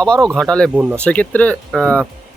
আবারও ঘাটালে বন্যা। সেক্ষেত্রে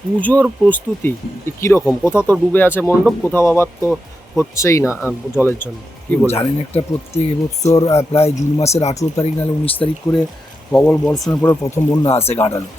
পুজোর প্রস্তুতি কীরকম? কোথাও তো ডুবে আছে মণ্ডপ, কোথাও আবার তো হচ্ছেই না জলের জন্য। কি বলে জানেন একটা প্রত্যেক এবছর প্রায় জুন মাসের আঠেরো তারিখ নাহলে উনিশ তারিখ করে প্রবল বর্ষণের পরে প্রথম বন্যা আসে ঘাটালে।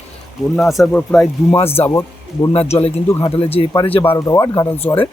বন্যা আসার পর প্রায় দু মাস যাবৎ বন্যার জলে কিন্তু ঘাটালে যে এপারে যে বারোটা ওয়ার্ড, ঘাটাল শহরে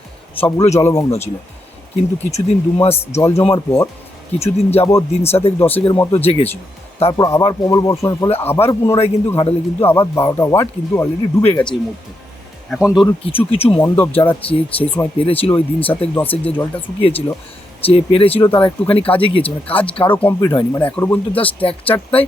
সবগুলো জলমগ্ন ছিল। কিন্তু কিছুদিন দু মাস জল জমার পর, কিছুদিন যাবৎ দিন সাতেক দশেকের মতো জেগেছিল। তারপর আবার প্রবল বর্ষণের ফলে আবার পুনরায় কিন্তু ঘাটালে কিন্তু আবার বারোটা ওয়ার্ড কিন্তু অলরেডি ডুবে গেছে এই মুহূর্তে। এখন ধরুন কিছু কিছু মণ্ডপ যারা চেয়ে সেই সময় পেরেছিল ওই দিন সাতেক দশের যে জলটা শুকিয়েছিল, যে পেরেছিল তারা একটুখানি কাজে গিয়েছে। মানে কাজ কারও কমপ্লিট হয়নি। মানে এখনও পর্যন্ত জাস্ট স্ট্রাকচারটাই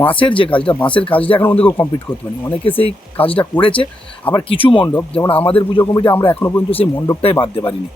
বাঁশের যে কাজটা, বাঁশের কাজটা এখনও কেউ কমপ্লিট করতে পারেনি। অনেকে সেই কাজটা করেছে। আবার কিছু মণ্ডপ, যেমন আমাদের পুজো কমিটি আমরা এখনও পর্যন্ত সেই মণ্ডপটাই বাঁধতে পারিনি।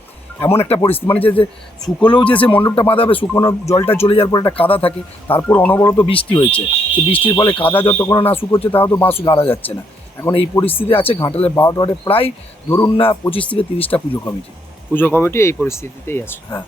এমন একটা পরিস্থিতি মানে যে যে শুকোলেও যে সে মণ্ডপটা বাঁধা হবে শুকনো জলটা চলে যাওয়ার পর একটা কাদা থাকে তারপর অনবরত বৃষ্টি হয়েছে। সেই বৃষ্টির ফলে কাদা যতক্ষণ না শুকোচ্ছে তাও তো বাঁশ গাড়া যাচ্ছে না। এখন এই পরিস্থিতি আছে ঘাটালে বারোটা ওয়ার্ডে প্রায় ধরুন না পঁচিশ থেকে তিরিশটা পুজো কমিটি। পুজো কমিটি এই পরিস্থিতিতেই আছে। হ্যাঁ।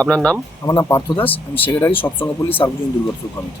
আপনার নাম? আমার নাম পার্থ দাস আমি সেক্রেটারি সৎসঙ্গপল্লী সার্বজনীন দুর্গোৎসব কমিটি।